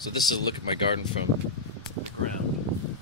So this is a look at my garden from the ground.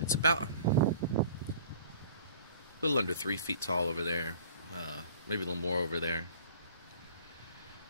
It's about a little under three feet tall over there, uh, maybe a little more over there.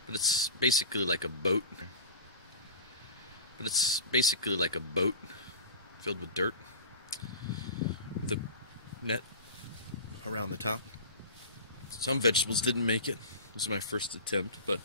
But it's basically like a boat. But it's basically like a boat filled with dirt. The net around the top. Some vegetables didn't make it. This is my first attempt, but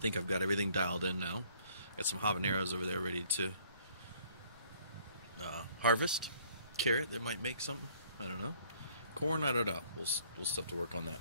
think I've got everything dialed in now. Got some habaneros over there ready to uh, harvest. Carrot that might make something. I don't know. Corn, I don't know. We'll, we'll still have to work on that.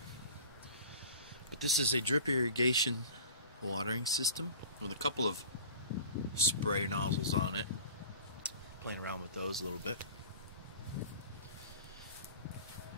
But this is a drip irrigation watering system with a couple of spray nozzles on it. Playing around with those a little bit.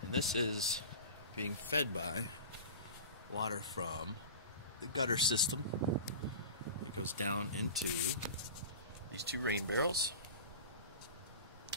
And this is being fed by water from the gutter system. It goes down into these two rain barrels.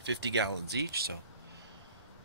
50 gallons each, so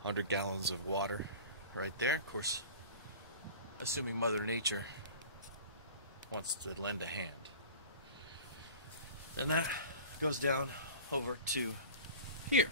100 gallons of water right there. Of course, assuming Mother Nature wants to lend a hand. Then that goes down over to here,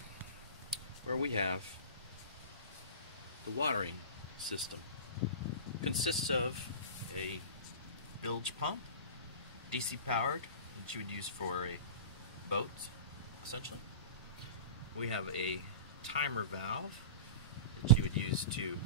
where we have the watering system. Consists of a bilge pump, DC powered, that you would use for a boat, essentially. We have a timer valve that you would use to,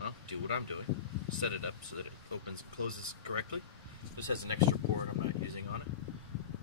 well, do what I'm doing. Set it up so that it opens and closes correctly. This has an extra port I'm not using on it,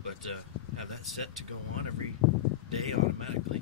but uh, have that set to go on every day automatically.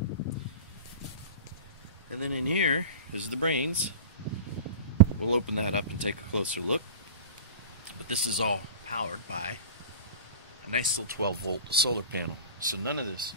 And then in here is the brains. We'll open that up and take a closer look. This is all powered by a nice little 12 volt solar panel. So none of this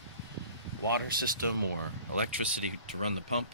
water system or electricity to run the pump,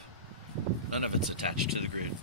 none of it's attached to the grid.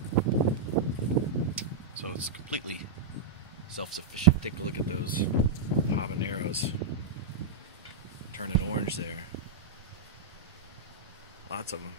So it's completely self-sufficient. Take a look at those habaneros turning orange there. Lots of them.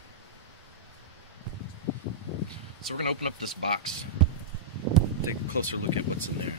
So we're going to open up this box, take a closer look at what's in there.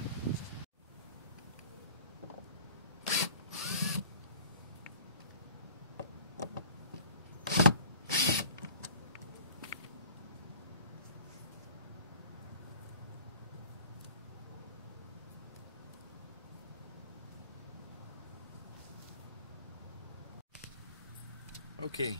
Okay,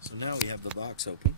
so now we have the box open.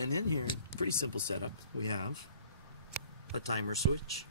And in here, pretty simple setup. We have a timer switch.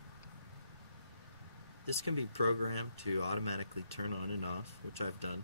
This can be programmed to automatically turn on and off, which I've done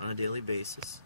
on a daily basis.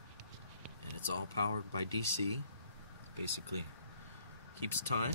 And it's all powered by DC. Basically, keeps time,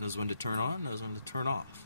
knows when to turn on, knows when to turn off.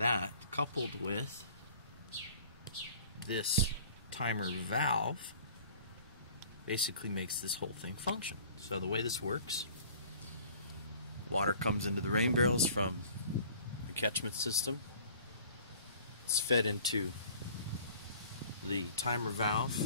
That, coupled with this timer valve, basically makes this whole thing function. So the way this works, water comes into the rain barrels from the catchment system. It's fed into the timer valve.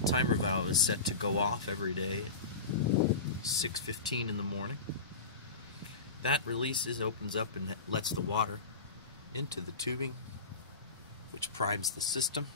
The timer valve is set to go off every day 6.15 in the morning. That releases, opens up, and lets the water into the tubing, which primes the system.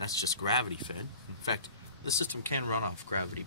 That's just gravity fed. In fact, the system can run off gravity,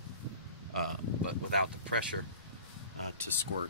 uh, but without the pressure uh, to squirt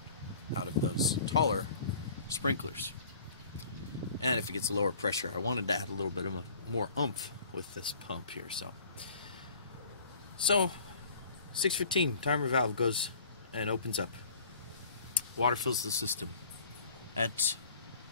out of those taller sprinklers. And if it gets lower pressure, I wanted to add a little bit of more oomph with this pump here. So, so 615 timer valve goes and opens up. Water fills the system. At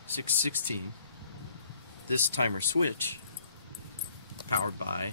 616, this timer switch, powered by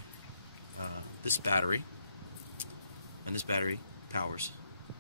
uh, this battery, and this battery powers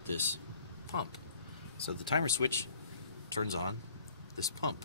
this pump. So the timer switch turns on this pump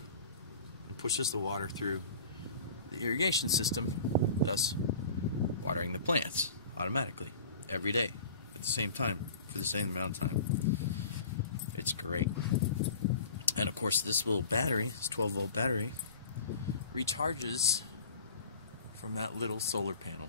and pushes the water through the irrigation system, thus watering the plants automatically every day at the same time for the same amount of time. It's great. And of course, this little battery, this 12 volt battery, recharges from that little solar panel.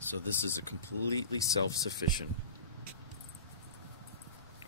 So this is a completely self-sufficient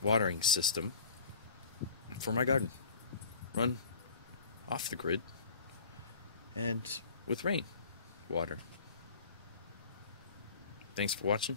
watering system for my garden. Run off the grid and with rain water. Thanks for watching.